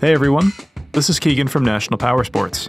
Hey everyone, this is Keegan from National Power Sports.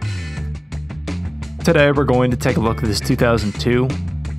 Today we're going to take a look at this 2002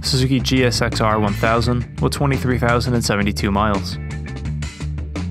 Suzuki GSXR 1000 with 23,072 miles.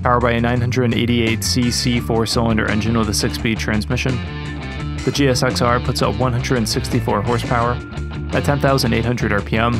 Powered by a 988cc four-cylinder engine with a 6-speed transmission, the GSXR puts out 164 horsepower at 10,800 RPM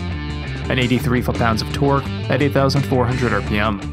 and 83 foot-pounds of torque at 8,400 RPM.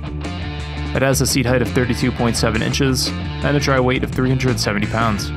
It has a seat height of 32.7 inches and a dry weight of 370 pounds.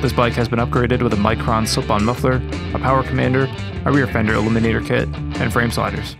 This bike has been upgraded with a Micron slip-on muffler, a power commander, a rear fender eliminator kit, and frame sliders.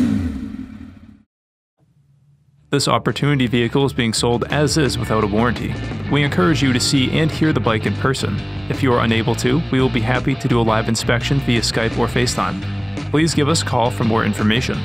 This opportunity vehicle is being sold as is without a warranty. We encourage you to see and hear the bike in person. If you are unable to, we will be happy to do a live inspection via Skype or FaceTime. Please give us a call for more information.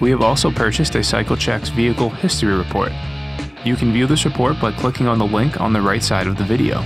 We have also purchased a CycleChex vehicle history report. You can view this report by clicking on the link on the right side of the video.